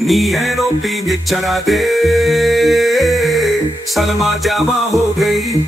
ਨੀ ਹੈ ਪਿੰਗ ਪੀਂਗ ਚਰਾ ਦੇ। ਸਲਮਾ ਜਾਵਾ ਹੋ ਗਈ।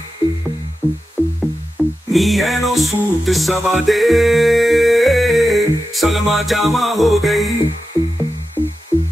ਨੀ ਹੈ ਨੋ ਸੂਟ ਸਵਾ ਦੇ। ਸਲਮਾ ਜਾਵਾ ਹੋ ਗਈ।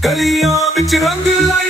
ਗਲੀਆਂ ਵਿੱਚ ਰੰਗ ਲਾਈ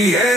ਕੁਰੇ ਨੀ ਹੈ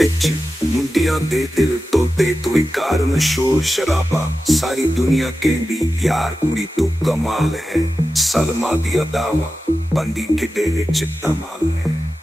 ਵਿੱਚ ਮੁੰਡਿਆਂ ਦੇ ਦਿਲ ਤੋਂ ਤੇ ਤੂੰ ਇਕਾਰ ਮਸ਼ਹੂਰ ਸ਼ਰਾਬਾ। ਸਾਰੀ ਦੁਨੀਆ ਕਹਿੰਦੀ, ਯਾਰ, ਕੁੜੀ ਤੂੰ ਕਮਾਲ ਹੈ। ਸਲਮਾ ਦੀ ਅਦਾਵਾ ਬੰਦੀ ਢਿੱਡੇ ਵਿੱਚ ਧਮਾਲ ਹੈ।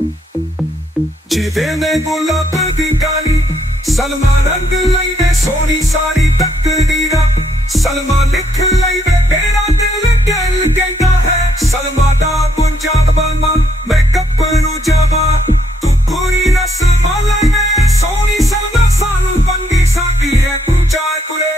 ਜਿਵੇਂ ਨੇ ਗੁਲਾਬ ਦੀ ਕਾਲੀ, ਸਲਮਾ ਰੰਗ ਲਈਨੇ ਸੋਹਣੀ ਸਾਰੀ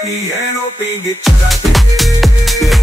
Y en opinión, chacate. Eh.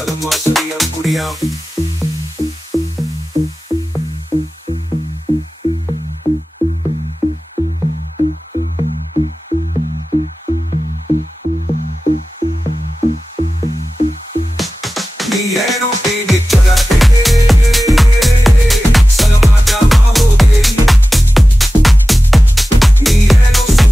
Salam var sarıyam kuriyam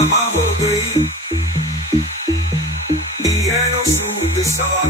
got my sale, sale.